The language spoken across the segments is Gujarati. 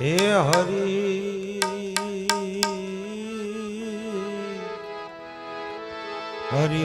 હે હરી, હરિ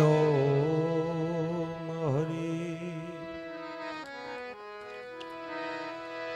હરી.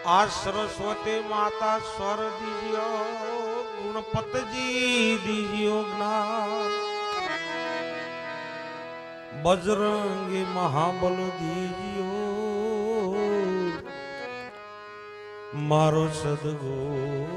આ સરસ્વતી માતા સ્વર દીજો ગુણપતજી દીજો જ્ઞાન. બજરંગી મહાબલ દીજો મારો સદગુરુ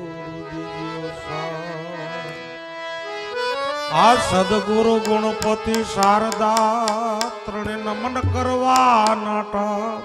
આ સદગુરુ ગુણપતિ શારદા ત્રણે નમન કરવા નાટા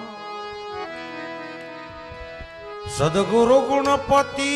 સદગુરુ ગુણપતિ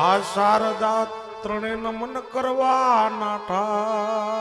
આ શારદા ત્રણે નમન કરવા નાટા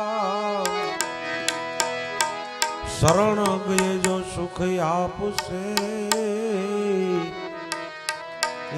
શરણ ગયે જો સુખ આપશે.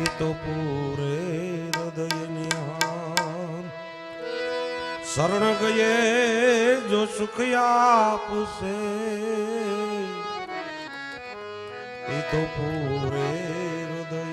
એ તો પૂરે હૃદય શરણ ગયે જો સુખ આપશે. એ તો પૂરે હૃદય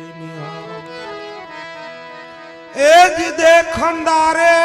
એ જ દેખંદારે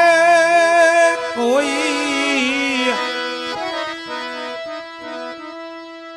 કોઈ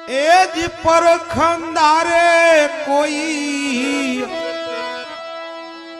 એ જ પરખંદારે કોઈ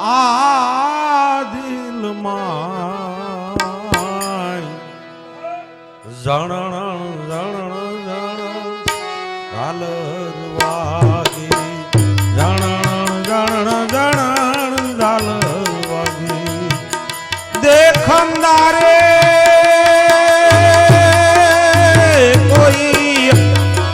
આ દિલમાં જણણ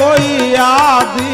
પરખંડારે કોઈ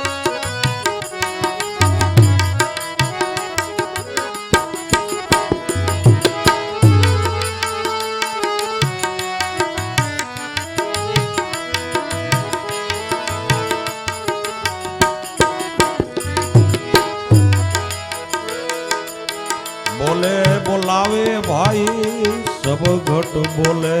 ઘટ બોલે,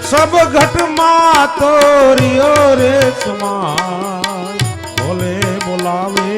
સબ ઘટમાં તો રિયો રે સમાય. બોલે, બોલાવે,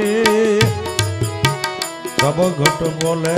સબ ઘટ બોલે,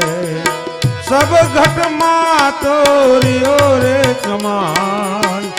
સબ ઘટમાં તો રિયો રે સમાય.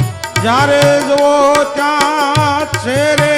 જ્યારે જો ત્યાં છે રે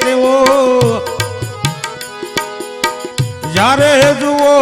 તેવો જ્યારે જુઓ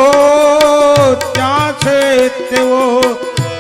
ત્યાં છે તેઓ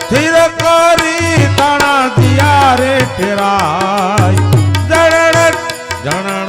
સ્થિર કરી તણા દિયા રે ઠેરાય જણણ જણણ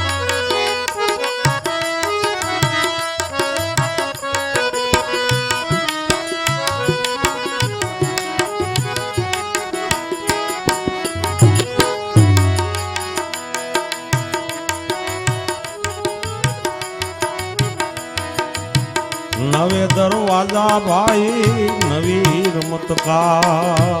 કા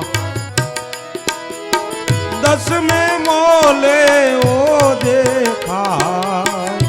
દસ મે મોલે ઓ દેખાય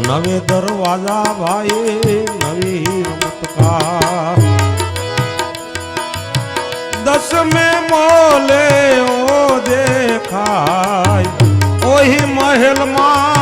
નવે દરવાજા ભાઈ નવી રમત કા દસ મે મોલે ઓ દેખાય ઓહી મહેલમાં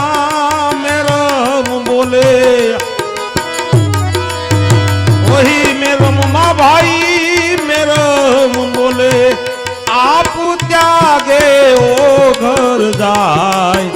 ઘર જાય.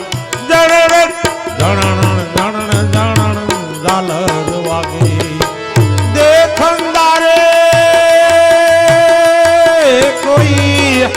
જણણ જણણ જણણ જણણ ઝાલર કોઈ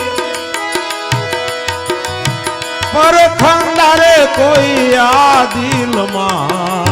પરખંદારે કોઈ આ દિલમાં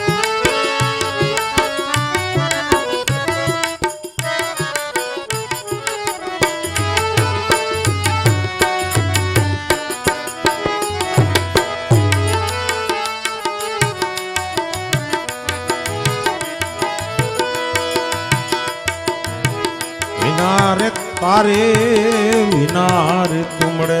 રે તારે વિના રે તુમડે.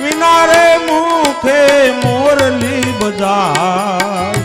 વિના રે મુખે મોરલી બજાય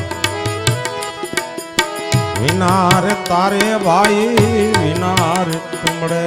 વિના રે તારે ભાઈ વિના રે તુમડે.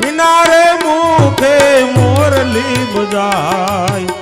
વિના રે મુખે મોરલી બજાય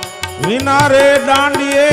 વિનારે દાંડીએ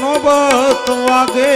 નોબત વાગે.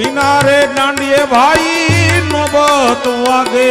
વિના રે દાંડીએ ભાઈ નોબત વાગે.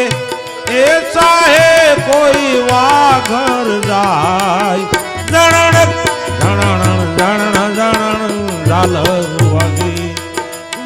એ સાહે કોઈ વાઘર જાય. જણણ જણણ જણણ જણણ ઝાલર વાગે.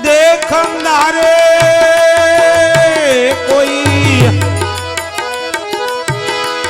દેખનારે કોઈ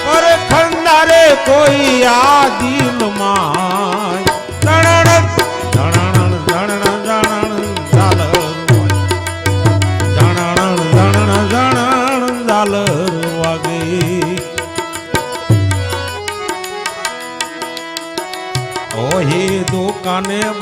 પરખંદારે કોઈ આ દિલમાં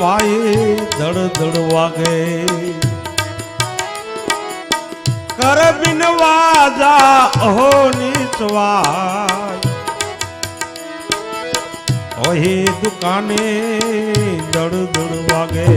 ભાઈ ધડ ધડ વાગે. કર બિન વાજા અહો નીચવાય ઓહી દુકાને ધડ ધડ વાગે.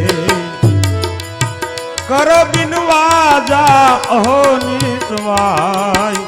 કર બિન વાજા અહો નીચવાય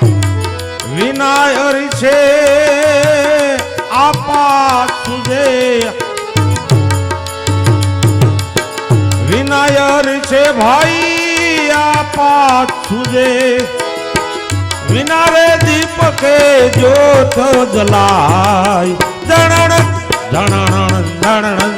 વિનાય હરી છે, આપા સુજે છે ભાઈ આપા સુજે. વિનારે દીપકે જોત જલાય. જણણ જણણ જણણ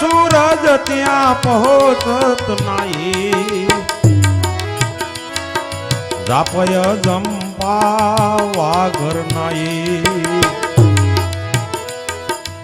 સૂરજ ત્યાં પહોંચત નાઈ ઝાપય જંપા વાઘર નાઈ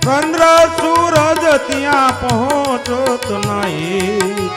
ચંદ્ર સૂરજ ત્યાં પહોંચત નાઈ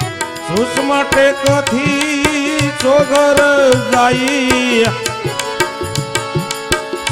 સુષ્મ ટેકથી ચોગર જાય.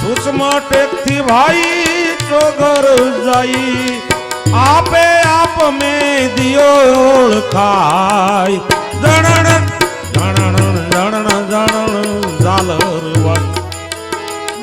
સુષ્મ ટેકથી ભાઈ ચોગર જાય. આપે આપ મે દિયો ઓળખાય. જણણ જણણ જણણ જણણ ઝાલર વાગ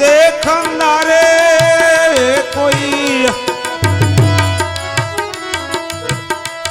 દેખનારે કોઈ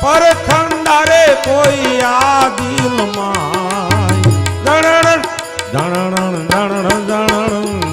પરખંડારે કોઈ આ દિલમાં દણણ દણણ દણણ દણણ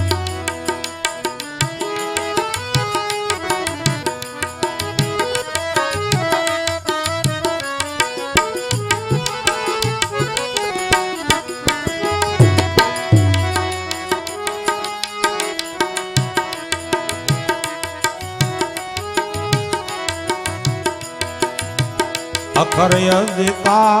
યજતા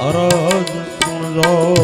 અરજ સુણજો.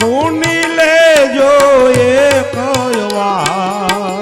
સુની લેજો એક વાર.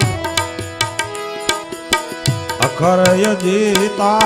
અખર યજતા,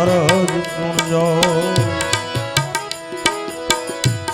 અરજ સુણજો.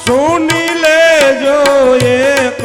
સુની લેજો એક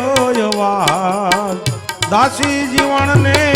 વાર. દાસી જીવનને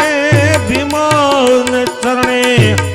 ભીમન ચરણે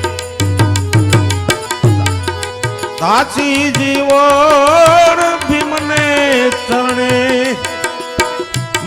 દાસી જીવો ભીમને ચરણે.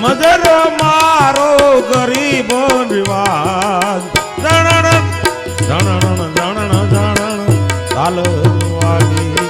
મદર મારો ગરીબ વિવાદ જણણ જણણ જણણ જણણ, તાલ વાગી.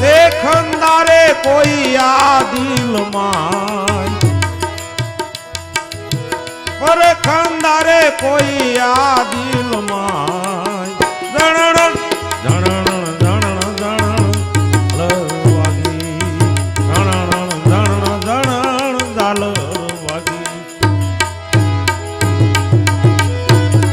તે ખંદારે કોઈ આ દિલમાં પર ખંદારે કોઈ આ દિલમાં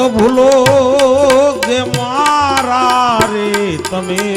મત ભૂલો કે મારા રે તમે.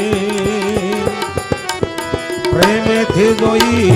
પ્રેમથી જોઈ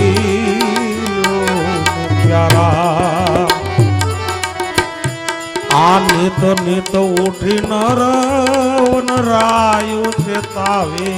પ્યારા. આ નીત નીત ઉઠી નર રાયું છે તાવે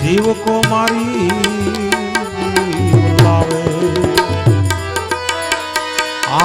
જીવ કો મારી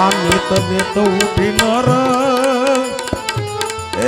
આ નીત નીત ઉઠી નર.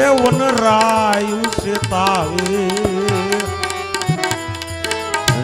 એ વન રાયુ ચેતાવે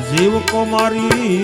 જીવ કુમારી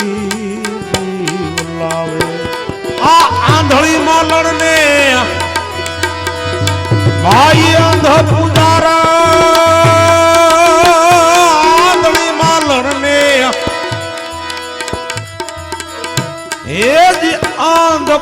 જીવ લાવે. આ આંધળી માલણ ને ભાઈ અંધ પુજારા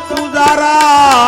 પુજારા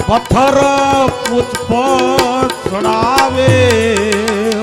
પથ્થર પુષ્પ ચડાવે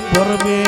ભરમે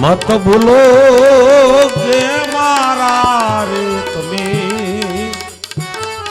મત ભૂલો કે મારા રે તમે.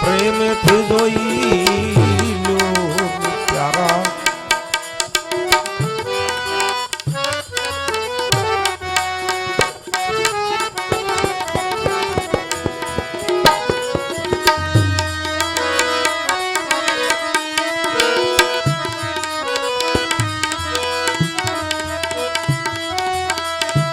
પ્રેમથી જોઈ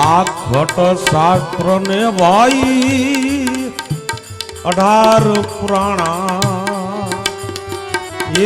આ ઘટ શાસ્ત્ર ને વાઈ, અઢાર પુરાણા.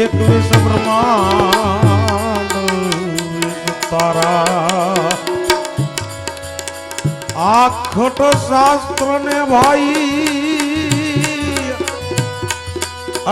એકવીસ બ્રહ્માંડ તારા. આ ખટ શાસ્ત્ર ને ભાઈ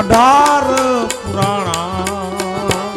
અઢાર પુરાણા.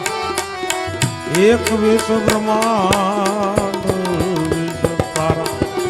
એકવીસ બ્રહ્માંડ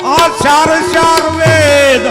આ ચાર ચાર વેદ.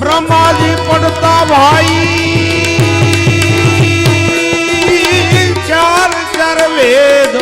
બ્રહ્માજી પડતા ભાઈ. ચાર ચાર વેદ.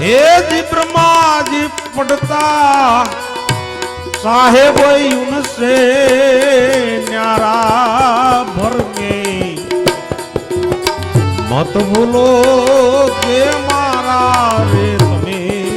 હે જી બ્રહ્માજી પડતા. સાહેબ યુનસે ન્યારા ભરમે. મત ભૂલો કે મારા રે તમે.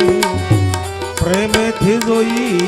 પ્રેમેથી જોઈ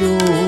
લો.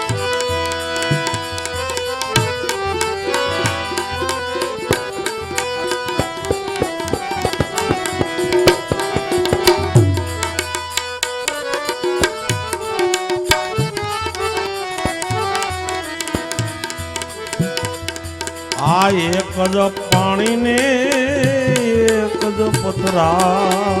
જ પથરા.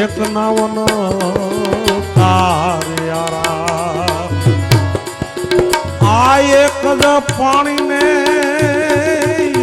એક નવન તારિયારા આ એક જ પાણીને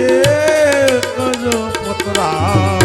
એક જ પથરા.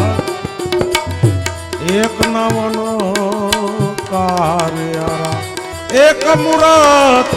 એક નવન કારિયારા એક મુરત.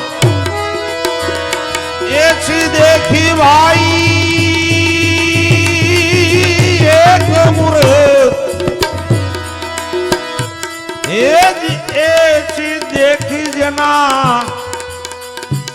એસી દેખી ભાઈ જેના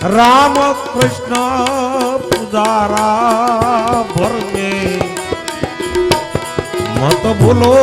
રામ કૃષ્ણ પુજારા ભરમે મત ભૂલો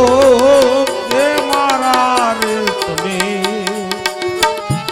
મારા રે તમે.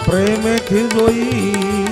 પ્રેમથી જોઈ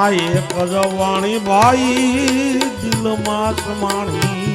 આ એક જ વાણી ભાઈ, દિલમાં સમાણી.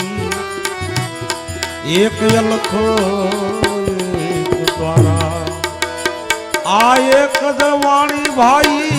એક લખો દ્વારા આ એક જવાણી વાણી ભાઈ,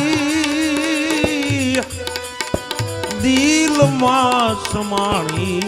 દિલમાં સમાણી.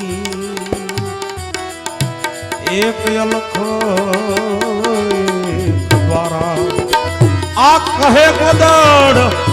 એક લખો દ્વારા આ કહે ગોદડ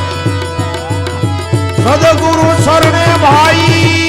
સદગુરુ શરણે ભાઈ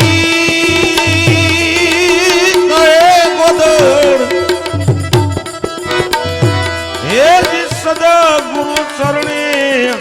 સદગુરુ શરણે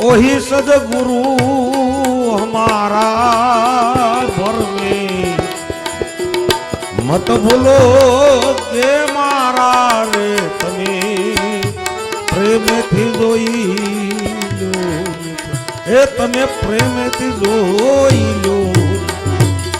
ઓહી સદગુરુ હમારા ભરમે મત ભૂલો કે મારા રે તમે પ્રેમથી જોઈ એ તમે પ્રેમથી જોઈ લો.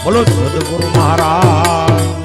બોલો સદગુરુ મહારાજ.